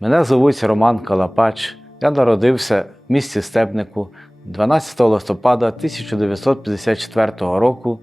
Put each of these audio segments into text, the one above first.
Мене звуть Роман Калапач. Я народився в місті Стебнику 12 листопада 1954 року.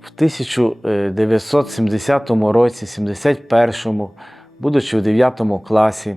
В 1970 році, 71-му, будучи в 9 класі,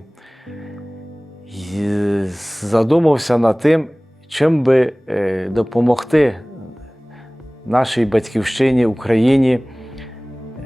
задумався над тим, чим би е, допомогти нашій батьківщині, Україні,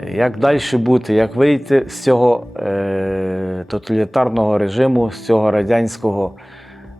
як далі бути, як вийти з цього е, тоталітарного режиму, з цього радянського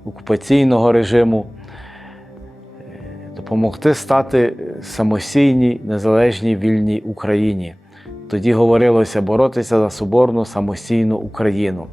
окупаційного режиму, е, допомогти стати самостійній, незалежній вільній Україні. Тоді говорилося боротися за соборну самостійну Україну.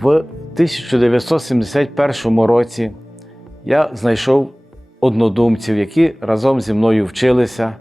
В 1971 році я знайшов однодумців, які разом зі мною вчилися.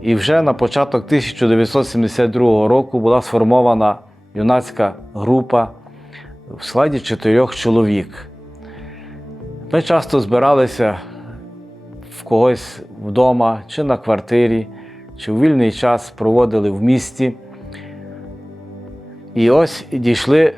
І вже на початок 1972 року була сформована юнацька група в складі чотирьох чоловік. Ми часто збиралися в когось вдома, чи на квартирі, чи в вільний час проводили в місті. І ось дійшли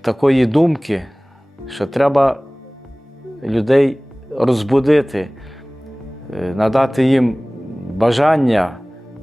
такої думки, що треба людей розбудити, е, надати їм бажання,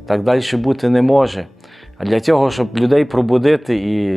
так далі бути не може. А для того, щоб людей пробудити і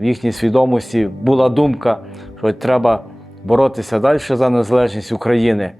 в їхній свідомості була думка, що треба боротися далі за незалежність України,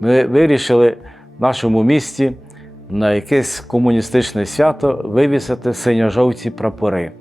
ми вирішили в нашому місті на якесь комуністичне свято вивісити синьо-жовті прапори.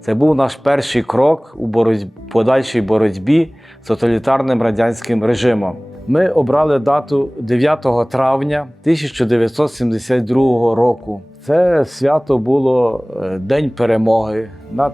Це був наш перший крок у боротьбі, подальшій боротьбі з тоталітарним радянським режимом. Ми обрали дату 9 травня 1972 року. Це свято було е, День перемоги над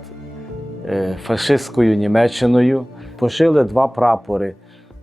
е, фашистською Німеччиною. Пошили два прапори.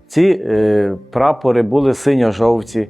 Ці е, прапори були синьо-жовті.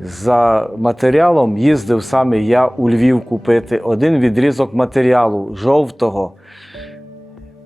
За матеріалом їздив саме я у Львів купити один відрізок матеріалу жовтого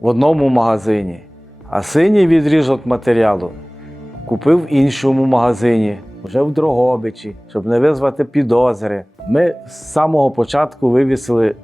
в одному магазині, а синій відрізок матеріалу купив в іншому магазині, вже в Дрогобичі, щоб не визвати підозри. Ми з самого початку вивісили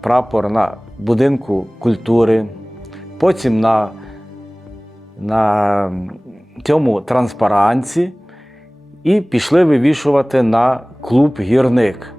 прапор на будинку культури, потім на, на цьому транспаранці і пішли вивішувати на клуб гірник.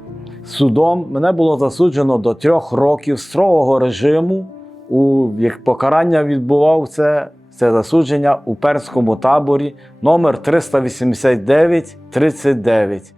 Судом мене було засуджено до трьох років строгого режиму. У як покарання відбував це, це засудження у перському таборі номер 389-39.